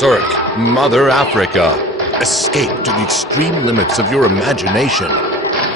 Cirque, Mother Africa. Escape to the extreme limits of your imagination.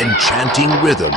Enchanting rhythm,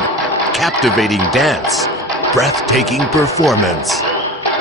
captivating dance, breathtaking performance.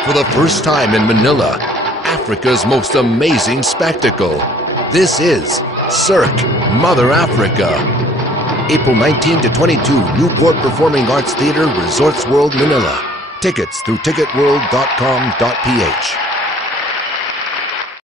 For the first time in Manila, Africa's most amazing spectacle. This is Cirque, Mother Africa. April 19 to 22, Newport Performing Arts Theater, Resorts World, Manila. Tickets through ticketworld.com.ph.